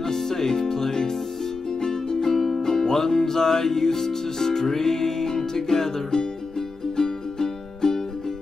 in a safe place. The ones I used to string together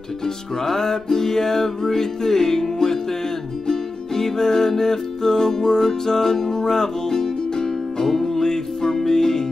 to describe the everything within, even if the words unravel only for me.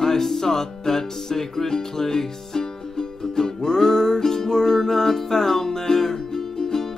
I sought that sacred place, but the words were not found there.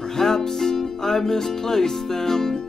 Perhaps I misplaced them.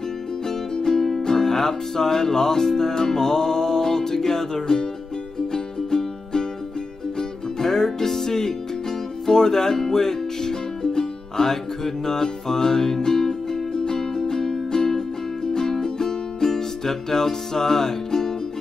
Perhaps I lost them all together. Prepared to seek for that which I could not find. Stepped outside,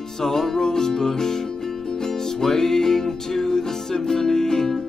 saw a rose bush swaying to the symphony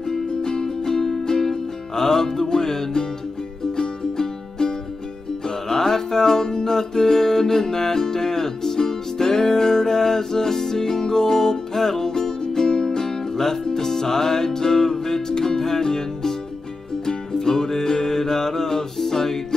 in that dance, stared as a single petal left the sides of its companions and floated out of sight.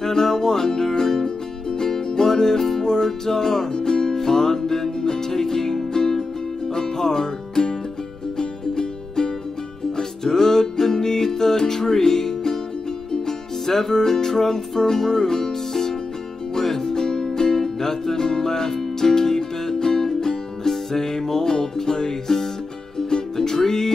And I wondered, what if words are fond in the taking apart? I stood beneath a tree, severed trunk from roots,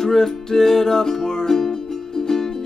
drifted upward,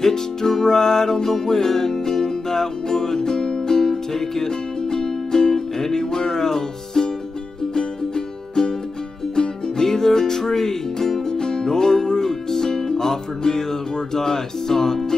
hitched a ride on the wind that would take it anywhere else. Neither tree nor roots offered me the words I sought.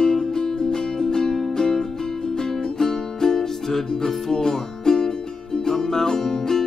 Stood before a mountain,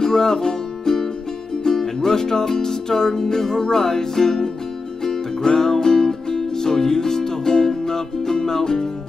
gravel and rushed off to start a new horizon. The ground, so used to holding up the mountain,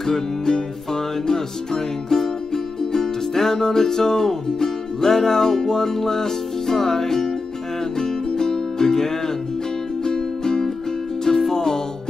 couldn't find the strength to stand on its own, let out one last sigh, and began to fall.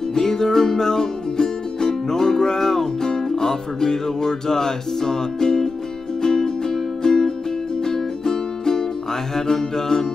Neither mountain nor ground offered me the words I sought. I had undone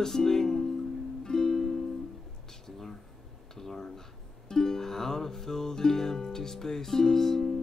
listening to learn, to learn how to fill the empty spaces.